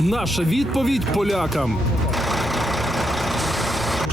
Наша відповідь полякам.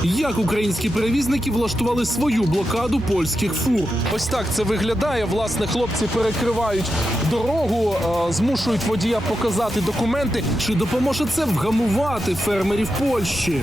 Як українські перевізники влаштували свою блокаду польських фур? Ось так це виглядає. Власне, хлопці перекривають дорогу, е, змушують водія показати документи. Чи допоможе це вгамувати фермерів Польщі?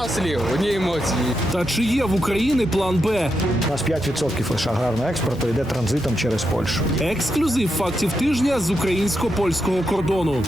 Нема слів, одні емоції. Та чи є в Україні план Б? У нас 5% лише аграрного експорту йде транзитом через Польщу. Ексклюзив фактів тижня з українсько-польського кордону.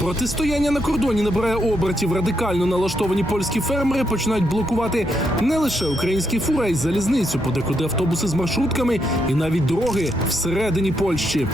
Протистояння на кордоні набирає обертів. Радикально налаштовані польські фермери починають блокувати не лише українські фури, а й залізницю, подекуди автобуси з маршрутками і навіть дороги всередині Польщі.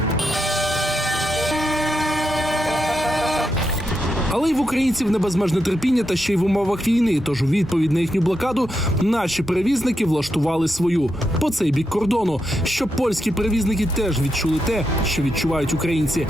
Але й в українців не безмежне терпіння та ще й в умовах війни. Тож у відповідь на їхню блокаду наші перевізники влаштували свою по цей бік кордону, щоб польські перевізники теж відчули те, що відчувають українці.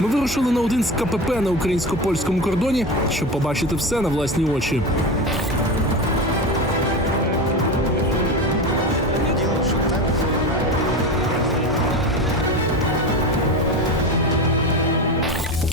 Ми вирушили на один з КПП на українсько-польському кордоні, щоб побачити все на власні очі.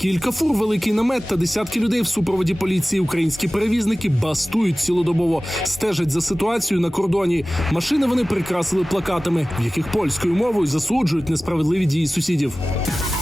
Кілька фур, великий намет та десятки людей в супроводі поліції. Українські перевізники бастують цілодобово, стежать за ситуацією на кордоні. Машини вони прикрасили плакатами, в яких польською мовою засуджують несправедливі дії сусідів.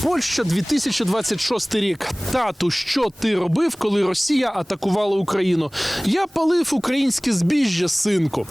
Польща 2026 рік. Тату, що ти робив, коли Росія атакувала Україну? Я палив українське збіжжя, синку.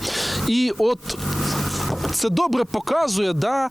І от це добре показує да,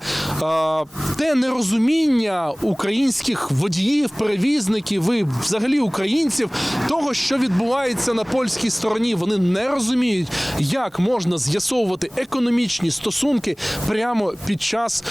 те нерозуміння українських водіїв, перевізників і взагалі українців того, що відбувається на польській стороні. Вони не розуміють, як можна з'ясовувати економічні стосунки прямо під час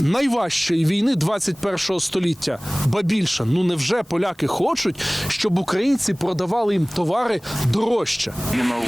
найважчої війни 21 століття. Ба більше, ну невже поляки хочуть, щоб українці продавали їм товари дорожче?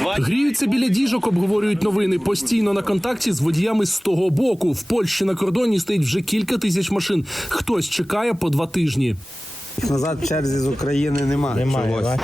Гріються біля діжок, обговорюють новини постійно на контакті з водіями з того боку. В Польщі на кордоні стоїть вже кілька тисяч машин. Хтось чекає по два тижні. Назад в черзі з України нема. чогось.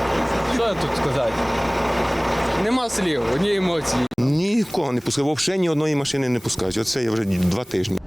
Що тут сказати? Нема слів, одні емоції. Нікого не пускав. Взагалі ні одної машини не пускають. Оце я вже два тижні.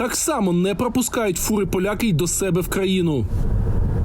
Так само не пропускають фури поляки й до себе в країну.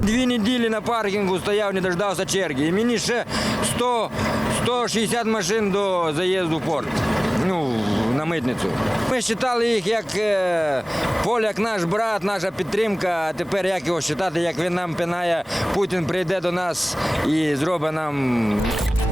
Дві неділі на паркінгу стояв, не дождався черги. І мені ще 100, 160 машин до заїзду в порт. Ну, на митницю. Ми вважали їх як е, поляк наш брат, наша підтримка. А тепер як його вважати, як він нам пинає, Путін прийде до нас і зробить нам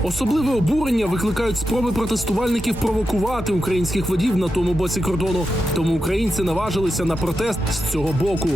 Особливе обурення викликають спроби протестувальників провокувати українських водів на тому боці кордону. Тому українці наважилися на протест з цього боку.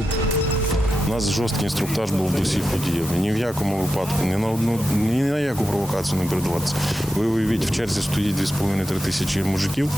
У нас жорсткий інструктаж був до всіх подіїв. Ні в якому випадку, ні на одну, ні на яку провокацію не передаватися. Ви уявіть, в черзі стоїть 2,5-3 тисячі мужиків,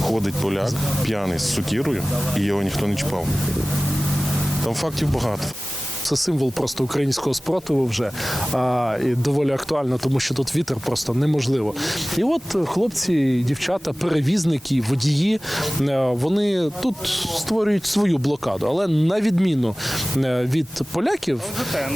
ходить поляк, п'яний з сукірою, і його ніхто не чіпав. Там фактів багато. Це символ просто українського спротиву вже а, і доволі актуально, тому що тут вітер просто неможливо. І от хлопці, дівчата, перевізники, водії, е, вони тут створюють свою блокаду, але на відміну е, від поляків,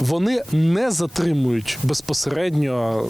вони не затримують безпосередньо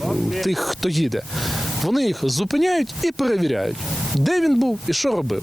тих, хто їде. Вони їх зупиняють і перевіряють, де він був і що робив.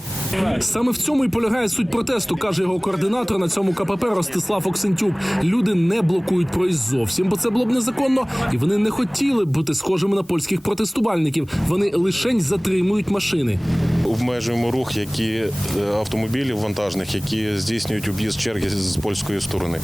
Саме в цьому і полягає суть протесту, каже його координатор на цьому КПП Ростислав Оксентюк. Люди не блокують проїзд зовсім, бо це було б незаконно, і вони не хотіли б бути схожими на польських протестувальників. Вони лишень затримують машини. Обмежуємо рух, які е, автомобілів вантажних, які здійснюють об'їзд черги з польської сторони.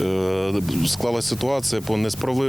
Е, Склалася ситуація по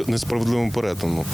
несправедливому перетину.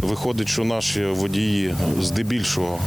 Виходить, що наші водії здебільшого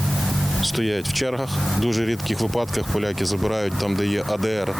стоять в чергах. В дуже рідких випадках поляки забирають там, де є АДР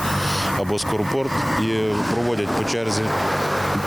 або скоропорт, і проводять по черзі.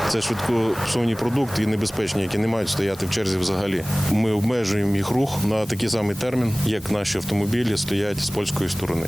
Це швидкопсовні продукти і небезпечні, які не мають стояти в черзі взагалі. Ми обмежуємо їх рух на такий самий термін, як наші автомобілі стоять з польської сторони.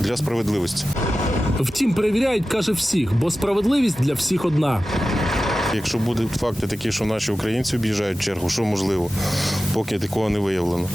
Для справедливості. Втім, перевіряють, каже всіх, бо справедливість для всіх одна. Якщо будуть факти такі, що наші українці об'їжджають чергу, що можливо, поки такого не виявлено.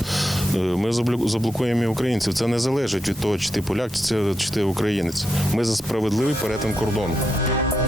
Е, Ми заблокуємо українців. Це не залежить від того, чи ти поляк, чи це- чи ти українець. Ми за справедливий перетин кордону.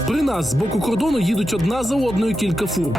При нас з боку кордону їдуть одна за одною кілька фур.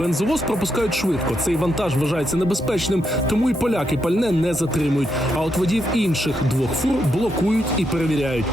Бензовоз пропускають швидко. Цей вантаж вважається небезпечним, тому і поляки пальне не затримують. А от водіїв інших двох фур блокують і перевіряють.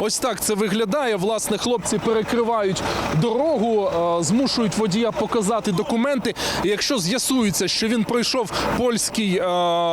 Ось так це виглядає. Власне, хлопці перекривають дорогу, е, змушують водія показати документи. Якщо з'ясується, що він пройшов польський е,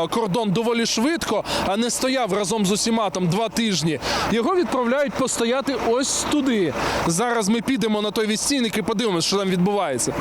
кордон доволі швидко, а не стояв разом з усіма там два тижні, його відправляють постояти ось туди. Зараз ми підемо на той відстійник і подивимося, що там відбувається.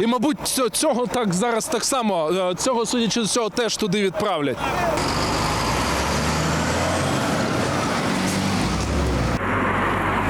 І, мабуть, цього, цього так зараз так само, е, цього, судячи з цього, теж туди відправлять.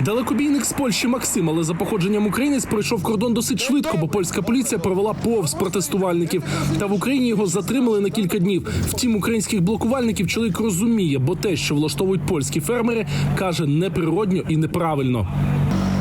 Далекобійник з Польщі Максим, але за походженням українець пройшов кордон досить швидко, бо польська поліція провела повз протестувальників. Та в Україні його затримали на кілька днів. Втім, українських блокувальників чоловік розуміє, бо те, що влаштовують польські фермери, каже неприродньо і неправильно.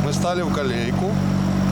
Мы стали в колейку,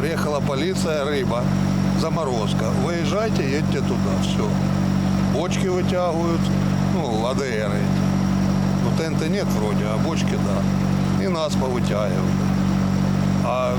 приехала полиция, рыба, заморозка. Выезжайте, едьте туда, все. Бочки вытягивают, ну, АДР эти. Ну, тенты нет вроде, а бочки да. И нас повытягивали. А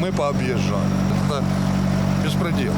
мы пообъезжали. Это беспредел.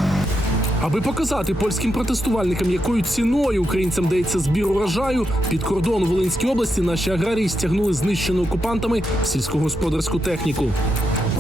Аби показати польським протестувальникам, якою ціною українцям дається збір урожаю, під кордон у Волинській області наші аграрії стягнули знищену окупантами сільськогосподарську техніку.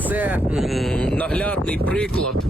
Це м, наглядний приклад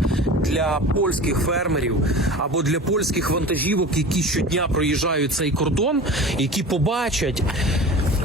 для польських фермерів або для польських вантажівок, які щодня проїжджають цей кордон, які побачать.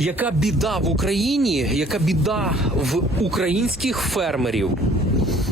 яка біда в Україні, яка біда в українських фермерів,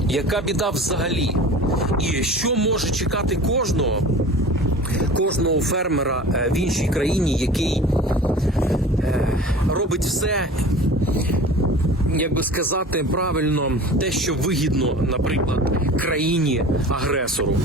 яка біда взагалі? І що може чекати кожного, кожного фермера е, в іншій країні, який е, робить все, як би сказати правильно, те, що вигідно, наприклад, країні агресору.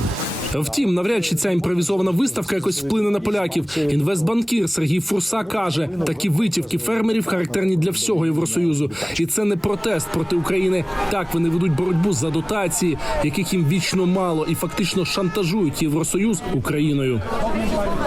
Втім, навряд чи ця імпровізована виставка якось вплине на поляків. Інвестбанкір Сергій Фурса каже, такі витівки фермерів характерні для всього Євросоюзу, і це не протест проти України. Так вони ведуть боротьбу за дотації, яких їм вічно мало, і фактично шантажують Євросоюз Україною.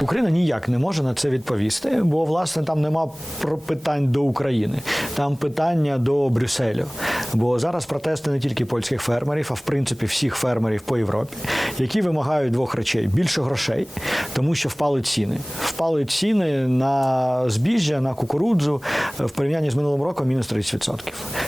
Україна ніяк не може на це відповісти, бо власне там нема про- питань до України, там питання до Bruxelles. Бо зараз протести не тільки польських фермерів, а в принципі всіх фермерів по Європі, які вимагають двох речей: більше грошей, тому що впали ціни. Впали ціни на збіжжя, на кукурудзу в порівнянні з минулим роком мінус 30%.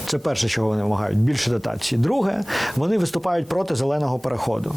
Це перше, чого вони вимагають більше дотацій. Друге, вони виступають проти зеленого переходу.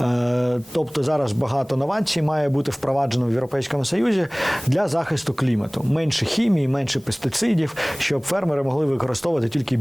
Е, Тобто зараз багато новацій має бути впроваджено в Європейському Союзі для захисту клімату. Менше хімії, менше пестицидів, щоб фермери могли використовувати тільки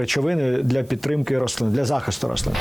біоречовини для підтримки рослин, для захисту рослин.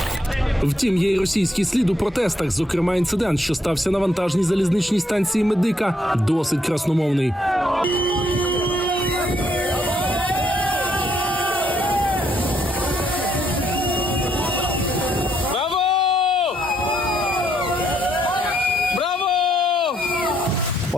Втім, є й російський слід у протестах. Зокрема, інцидент, що стався на вантажній залізничній станції медика, досить красномовний.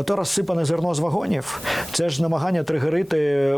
Ото розсипане зерно з вагонів це ж намагання тригерити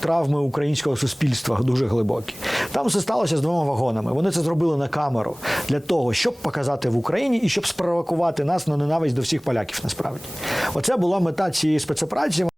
травми українського суспільства дуже глибокі. Там все сталося з двома вагонами. Вони це зробили на камеру для того, щоб показати в Україні і щоб спровокувати нас на ненависть до всіх поляків. Насправді, оце була мета цієї спецоперації.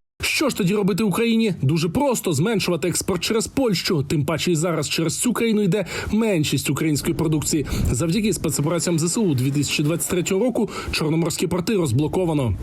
Що ж тоді робити Україні? Дуже просто зменшувати експорт через Польщу. Тим паче і зараз через цю країну йде меншість української продукції. Завдяки спецопераціям ЗСУ 2023 року чорноморські порти розблоковано.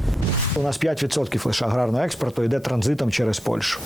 У нас 5% лише аграрного експорту йде транзитом через Польщу.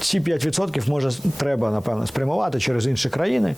Ці 5% може треба напевно спрямувати через інші країни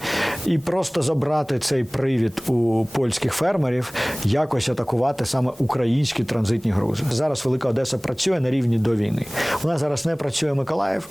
і просто забрати цей привід у польських фермерів, якось атакувати саме українські транзитні грузи. Зараз Велика Одеса працює на рівні до війни. У нас зараз не працює Миколаїв.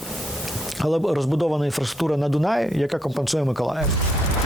Але розбудована інфраструктура на Дунаї, яка компенсує Миколаїв.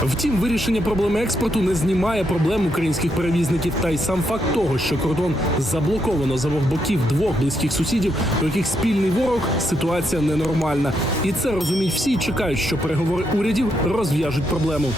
Втім, вирішення проблеми експорту не знімає проблем українських перевізників. Та й сам факт того, що кордон заблоковано з обох боків двох близьких сусідів, у яких спільний ворог, ситуація ненормальна. І це розуміють всі і чекають, що переговори урядів розв'яжуть проблему.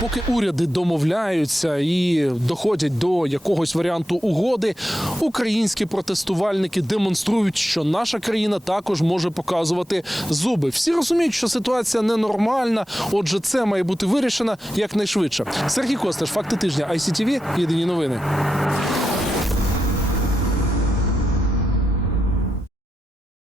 Поки уряди домовляються і доходять до якогось варіанту угоди, українські протестувальники демонструють, що наша країна також може показувати зуби. Всі розуміють, що ситуація ненормальна. Отже, це має бути вирішено якнайшвидше. Сергій Костеш, факти тижня ICTV, Єдині новини.